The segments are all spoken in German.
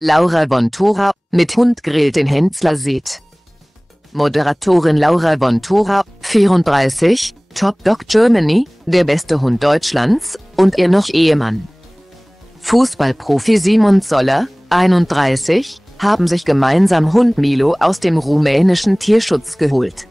Laura von Thora, mit Hund grillt in Henzler Seet. Moderatorin Laura von Thora, 34, Top Dog Germany, der beste Hund Deutschlands, und ihr noch Ehemann. Fußballprofi Simon Zoller, 31, haben sich gemeinsam Hund Milo aus dem rumänischen Tierschutz geholt.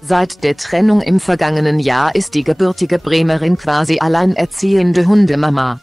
Seit der Trennung im vergangenen Jahr ist die gebürtige Bremerin quasi alleinerziehende Hundemama.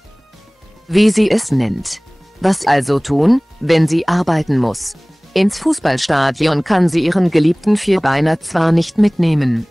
Wie sie es nennt. Was also tun, wenn sie arbeiten muss? Ins Fußballstadion kann sie ihren geliebten Vierbeiner zwar nicht mitnehmen.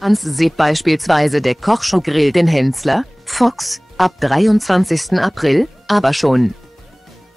Ans sieht beispielsweise der Kochshow Grill den Hensler, Fox, ab 23. April, aber schon.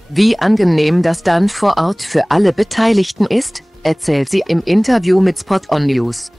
Wie angenehm das dann vor Ort für alle Beteiligten ist, erzählt sie im Interview mit Spot on News.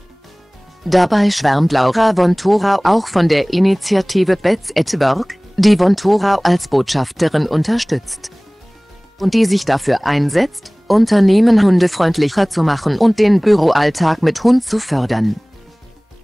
Dabei schwärmt Laura von Thorau auch von der Initiative Bets at Work, die von Thorau als Botschafterin unterstützt. Und die sich dafür einsetzt, Unternehmen hundefreundlicher zu machen und den Büroalltag mit Hund zu fördern.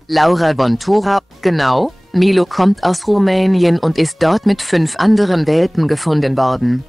Laura von Thorau, genau, Milo kommt aus Rumänien und ist dort mit fünf anderen Welpen gefunden worden.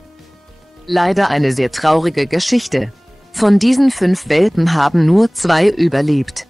Leider eine sehr traurige Geschichte. Von diesen fünf Welpen haben nur zwei überlebt.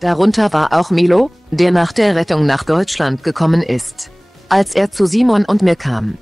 Darunter war auch Milo, der nach der Rettung nach Deutschland gekommen ist. Als er zu Simon und mir kam,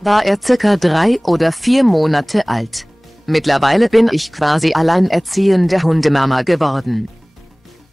war er circa drei oder vier Monate alt. Mittlerweile bin ich quasi alleinerziehende Hundemama geworden.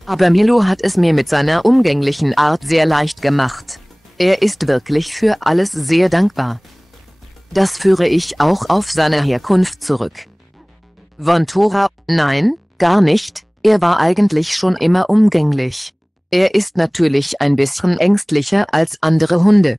Aber Milo hat es mir mit seiner umgänglichen Art sehr leicht gemacht. Er ist wirklich für alles sehr dankbar. Das führe ich auch auf seine Herkunft zurück. Von Thora, nein, gar nicht, er war eigentlich schon immer umgänglich. Er ist natürlich ein bisschen ängstlicher als andere Hunde,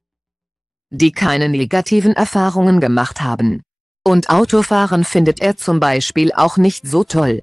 die keine negativen Erfahrungen gemacht haben. Und Autofahren findet er zum Beispiel auch nicht so toll.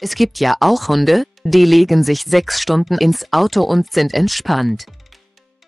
Es gibt ja auch Hunde, die legen sich sechs Stunden ins Auto und sind entspannt.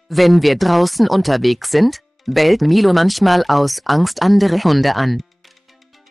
Wenn wir draußen unterwegs sind, bellt Milo manchmal aus Angst andere Hunde an.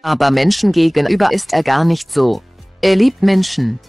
Aber Menschen gegenüber ist er gar nicht so. Er liebt Menschen.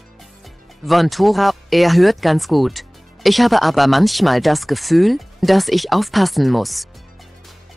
Von Thora, er hört ganz gut. Ich habe aber manchmal das Gefühl, dass ich aufpassen muss.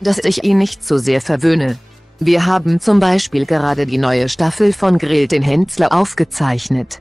Dass ich ihn nicht zu sehr verwöhne. Wir haben zum Beispiel gerade die neue Staffel von Grill den Hänzler aufgezeichnet.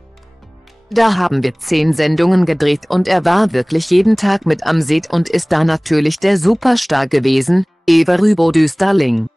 Da haben wir zehn Sendungen gedreht und er war wirklich jeden Tag mit am Set und ist da natürlich der Superstar gewesen, Eva Rübo Düsterling.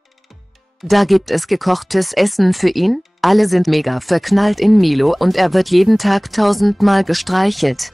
Da gibt es gekochtes Essen für ihn, alle sind mega verknallt in Milo und er wird jeden Tag tausendmal gestreichelt.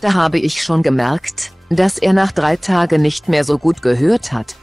Da habe ich schon gemerkt, dass er nach drei Tagen nicht mehr so gut gehört hat.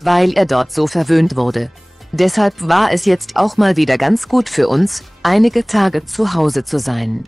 Weil er dort so verwöhnt wurde. Deshalb war es jetzt auch mal wieder ganz gut für uns, einige Tage zu Hause zu sein.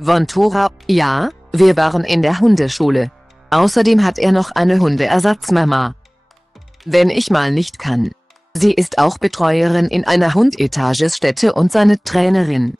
Von Thora, ja, wir waren in der Hundeschule. Außerdem hat er noch eine Hundeersatzmama. Wenn ich mal nicht kann, Sie ist auch Betreuerin in einer Hundetagesstätte und seine Trainerin.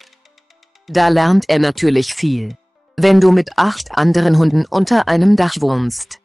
Da lernt er natürlich viel. Wenn du mit acht anderen Hunden unter einem Dach wohnst,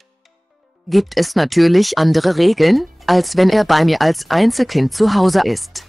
gibt es natürlich andere Regeln, als wenn er bei mir als Einzelkind zu Hause ist.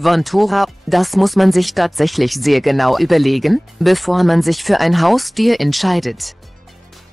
Von Thora, das muss man sich tatsächlich sehr genau überlegen, bevor man sich für ein Haustier entscheidet.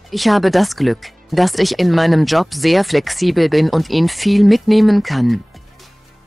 Ich habe das Glück, dass ich in meinem Job sehr flexibel bin und ihn viel mitnehmen kann.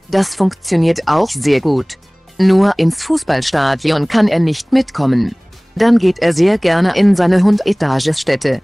Das funktioniert auch sehr gut. Nur ins Fußballstadion kann er nicht mitkommen. Dann geht er sehr gerne in seine Hundetagesstätte.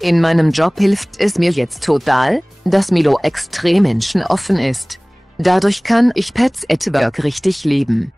In meinem Job hilft es mir jetzt total, dass Milo extrem menschenoffen ist. Dadurch kann ich Pets at Work richtig leben.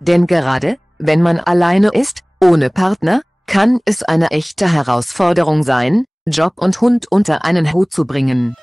Denn gerade, wenn man alleine ist, ohne Partner, kann es eine echte Herausforderung sein, Job und Hund unter einen Hut zu bringen.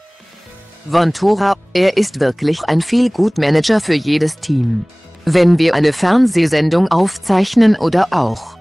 Von Thora, er ist wirklich ein Feel-Good-Manager für jedes Team. Wenn wir eine Fernsehsendung aufzeichnen oder auch.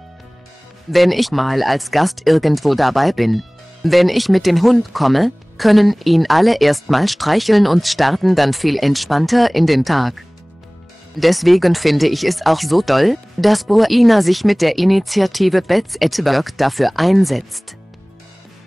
Wenn ich mal als Gast irgendwo dabei bin. Wenn ich mit dem Hund komme, können ihn alle erstmal streicheln und starten dann viel entspannter in den Tag. Deswegen finde ich es auch so toll, dass Boina sich mit der Initiative Pets at Work dafür einsetzt.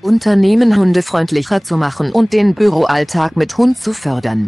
Unternehmen hundefreundlicher zu machen und den Büroalltag mit Hund zu fördern.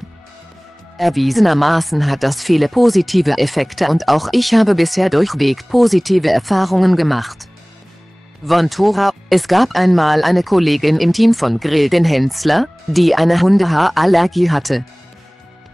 Erwiesenermaßen hat das viele positive Effekte und auch ich habe bisher durchweg positive Erfahrungen gemacht. Vontora, es gab einmal eine Kollegin im Team von Grill den Hensler, die eine Hundehaarallergie hatte.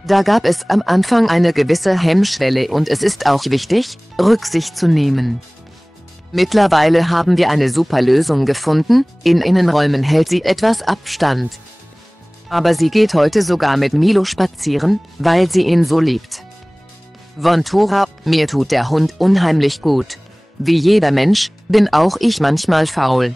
Da gab es am Anfang eine gewisse Hemmschwelle und es ist auch wichtig, Rücksicht zu nehmen. Mittlerweile haben wir eine super Lösung gefunden, in Innenräumen hält sie etwas Abstand. Aber sie geht heute sogar mit Milo spazieren, weil sie ihn so liebt. Vontora, mir tut der Hund unheimlich gut. Wie jeder Mensch, bin auch ich manchmal faul.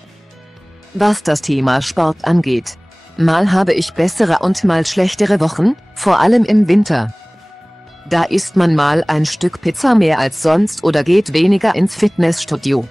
Was das Thema Sport angeht. Mal habe ich bessere und mal schlechtere Wochen, vor allem im Winter. Da isst man mal ein Stück Pizza mehr als sonst oder geht weniger ins Fitnessstudio.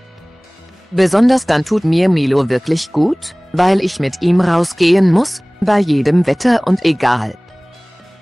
Besonders dann tut mir Milo wirklich gut, weil ich mit ihm rausgehen muss, bei jedem Wetter und egal.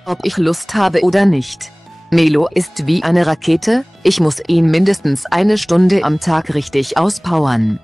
Ob ich Lust habe oder nicht. Melo ist wie eine Rakete, ich muss ihn mindestens eine Stunde am Tag richtig auspowern.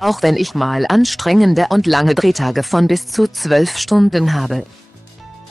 Auch wenn ich mal anstrengende und lange Drehtage von bis zu 12 Stunden habe.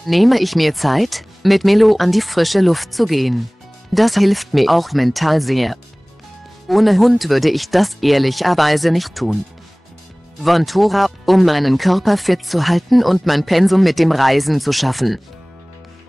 Nehme ich mir Zeit, mit Melo an die frische Luft zu gehen. Das hilft mir auch mental sehr. Ohne Hund würde ich das ehrlicherweise nicht tun. Vontora, um meinen Körper fit zu halten und mein Pensum mit dem Reisen zu schaffen.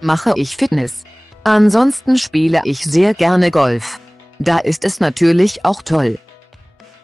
Mache ich Fitness. Ansonsten spiele ich sehr gerne Golf. Da ist es natürlich auch toll,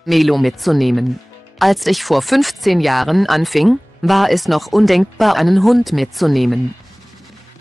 Melo mitzunehmen. Als ich vor 15 Jahren anfing, war es noch undenkbar einen Hund mitzunehmen.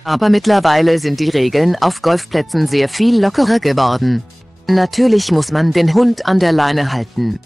Aber mittlerweile sind die Regeln auf Golfplätzen sehr viel lockerer geworden. Natürlich muss man den Hund an der Leine halten.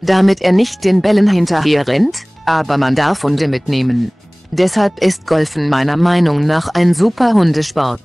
Damit er nicht den Bällen hinterher rennt, aber man darf Hunde mitnehmen. Deshalb ist Golfen meiner Meinung nach ein super Hundesport.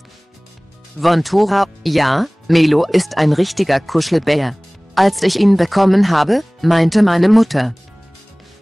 Vontora, ja, Melo ist ein richtiger Kuschelbär. Als ich ihn bekommen habe, meinte meine Mutter.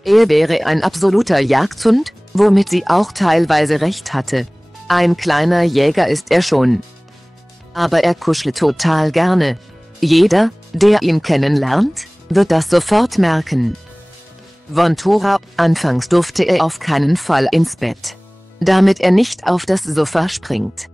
Er wäre ein absoluter Jagdhund, womit sie auch teilweise recht hatte. Ein kleiner Jäger ist er schon. Aber er kuschelt total gerne. Jeder, der ihn kennenlernt, wird das sofort merken. Vontora, anfangs durfte er auf keinen Fall ins Bett. Damit er nicht auf das Sofa springt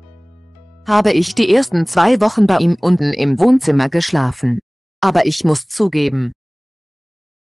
habe ich die ersten zwei Wochen bei ihm unten im Wohnzimmer geschlafen. Aber ich muss zugeben.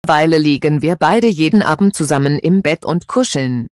Weile liegen wir beide jeden Abend zusammen im Bett und kuscheln.